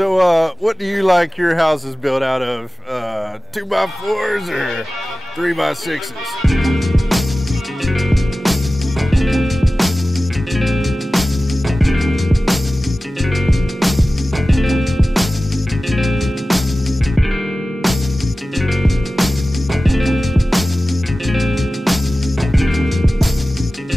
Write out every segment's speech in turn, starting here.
So, uh, what do you like your houses built out of? Uh, two by fours or three by sixes?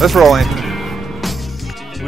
Let's roll.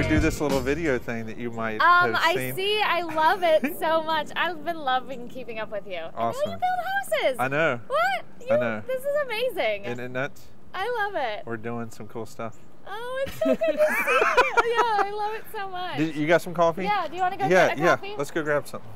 Do this little video thing that you might Um, have I see. I love it so much. I've been loving keeping up with you. I know Awesome. you build houses. I know. What? I know. This is amazing. Isn't it nuts? I love it. We're doing some cool stuff. Oh, it's so good to see. you. yeah, I love it so much. Did, you got some coffee? yeah. Do you want to go yeah, get a yeah. coffee? Let's go grab something.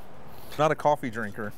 Not a coffee drinker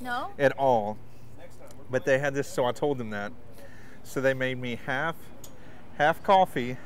No. at all, but they had this, so I told them that. So they made me half, half coffee,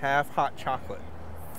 half hot chocolate.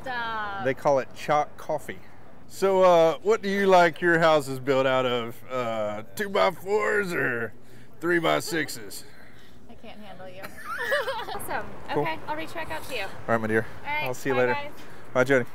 Stop. They call it choc coffee. So, uh, what do you like your houses built out of? Uh, two by fours or three by sixes? I can't handle you. awesome. Cool. Okay, I'll reach back out to you. All right, my dear. All right, I'll see you bye, later. guys. Bye, Jody.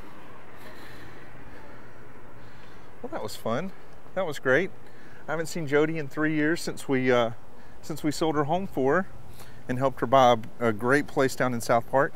Well, that was fun. That was great. I haven't seen Jody in three years since we uh, since we sold her home for her and helped her buy a, a great place down in South Park.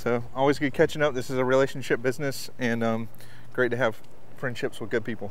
So always good catching up. This is a relationship business, and um, great to have friendships with good people.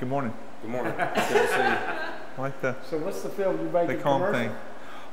Good morning. Good morning. Good to see you. Like the So what's the film you the making The calm commercial? thing.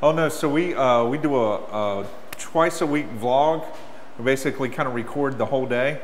Oh no, so we uh, we do a, a twice a week vlog. We basically kind of record the whole day.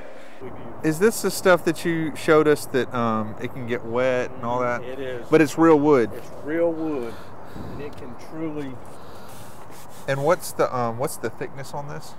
Is this the stuff that you showed us that um, it can get wet and all that? It is. But it's real wood. It's real wood, and it can truly And what's the um, what's the thickness on this?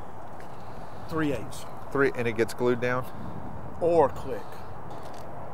three eighths Three, and it gets glued down. or click.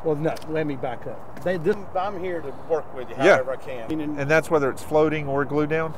Well, no, let me back up. They, this, I'm here to work with you Yeah. however I can. Meaning, And that's whether it's floating or glued down.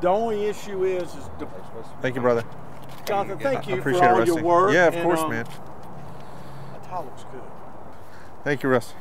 the only issue is, is the, Thank you, brother. Jonathan, thank I you appreciate for all it, your work. Yeah, of and, course, um, man. That tile looks good. Thank you, Russ.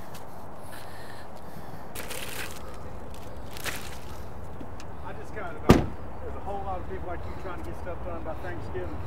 I just got about. There's a whole lot of people like you trying to get stuff done by Thanksgiving.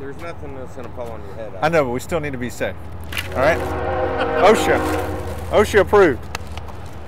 There's nothing that's gonna fall on your head. I know, but we still need to be safe. All right. OSHA. OSHA approved.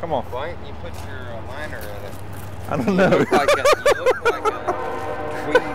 Come on. Why don't you put your uh, liner in it? I don't know. like a,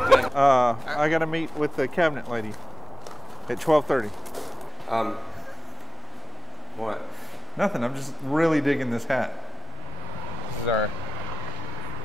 like a. Uh, I gotta meet with the cabinet lady at 12:30. Um. What? Nothing. I'm just really digging this hat. This is our.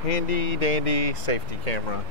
Handy dandy safety camera.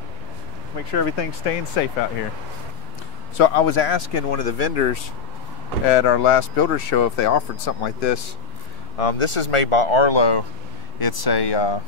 Make sure everything's staying safe out here. So I was asking one of the vendors at our last builder show if they offered something like this. Um, this is made by Arlo. It's a uh,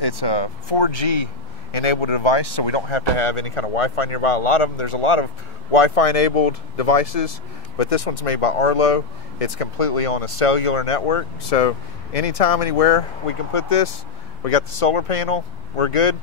it's a 4G enabled device, so we don't have to have any kind of Wi-Fi nearby. A lot of them, there's a lot of Wi-Fi enabled devices, but this one's made by Arlo. It's completely on a cellular network, so anytime, anywhere, we can put this. We got the solar panel. We're good.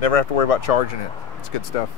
Never have to worry about charging it. It's good stuff.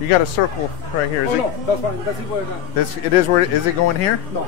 You got a circle right here. Is Oh it? no, that's fine. That's it. Well, This, it is where is it going here? no.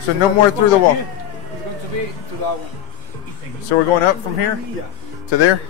So no more through the wall. It's going to be to that one. So we're going up from here Yeah. to there.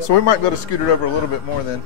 So we might be able to scoot it over a little bit more than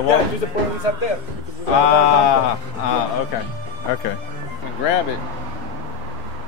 the wall. Yeah, do the police up there. Ah, ah, okay, okay. And grab it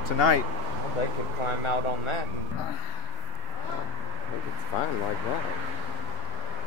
tonight. They can climb out on that. I think it's fine like that.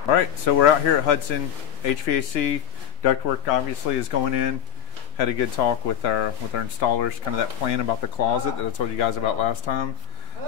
All right, so we're out here at Hudson HVAC. Ductwork obviously is going in. Had a good talk with our with our installers, kind of that plan about the closet that I told you guys about last time.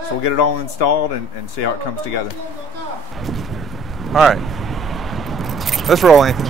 So we'll get it all installed and, and see how it comes together. All right, let's roll, Anthony.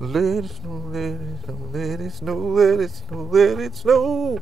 Let it snow, let it snow, let it snow, let it snow, let it snow,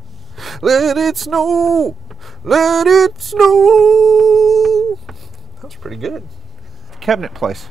let it snow, let it snow. That was pretty good cabinet place.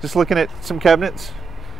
Just looking at some cabinets.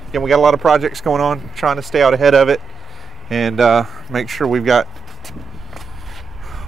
Again, we got a lot of projects going on, trying to stay out ahead of it and uh, make sure we've got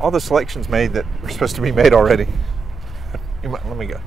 all the selections made that are supposed to be made already. You might, let me go.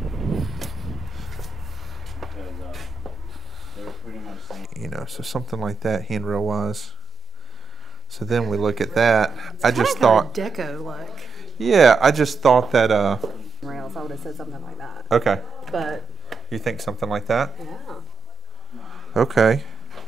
You know, so something like that, handrail wise. So then we look at that. I just thought, a deco look. yeah, I just thought that. Uh, Rails, I would have said something like that. okay, But you think something like that? yeah, Okay,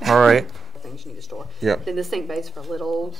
all right. things you need to store. Yep. Then the sink base for little.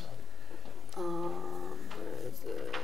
Um, where is it?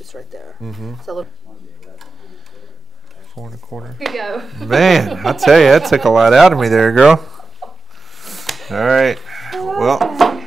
It's right there. Mm-hmm. So look, Four and a quarter. here you go. Man, I tell you, that took a lot out of me there, girl. All right. Well,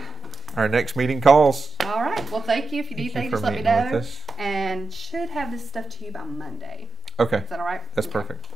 our next meeting calls. All right. Well, thank you. If you need Thank you things, just let me meeting with know. us. And should have this stuff to you by Monday. Okay, Is that all right? that's perfect.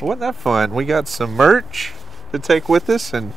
Wasn't that fun? We got some merch to take with us and,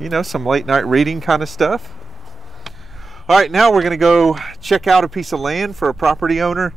you know, some late night reading kind of stuff. All right, now we're going to go check out a piece of land for a property owner,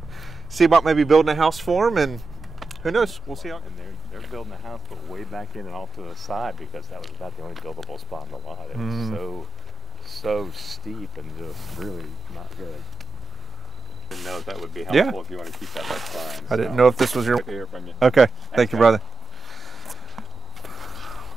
see about maybe building a house for him, and who knows? We'll see how. And they're, they're building a house, but way back in and off to the side because that was about the only buildable spot in the lot. It was Mm. so, so steep and just really not good. Didn't know if that would be Yeah. helpful if you want to keep that, that's fine. I didn't know if this was your. Good hear from you. Okay, thank you, brother.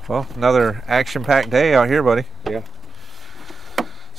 Well, another action-packed day out here, buddy. Yeah.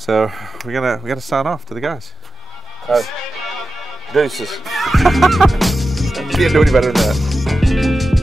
So we're gonna we gotta sign off to the guys. Deuces. You can't do any better than that.